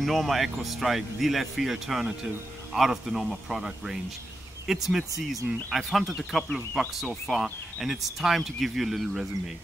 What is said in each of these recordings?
Norma Ecostrike, the lead-free alternative out of the Norma product range. It's mid-season, I've hunted a couple of bucks so far and it's time to give you a little resume.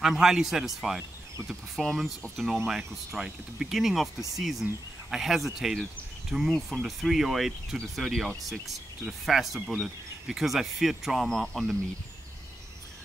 I'm highly satisfied with the performance of the Norma Ecostrike. At the beginning of the season I hesitated to move from the 308 to the 30-06 to the faster bullet because I feared trauma on the meat.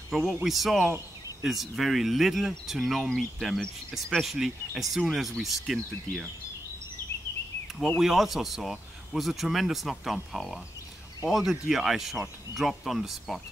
But what we saw is very little to no meat damage, especially as soon as we skinned the deer. What we also saw was a tremendous knockdown power. All the deer I shot dropped on the spot.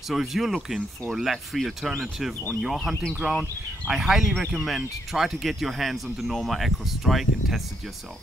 So if you're looking for a lead-free alternative on your hunting ground, I highly recommend try to get your hands on the Norma Ecostrike and test it yourself.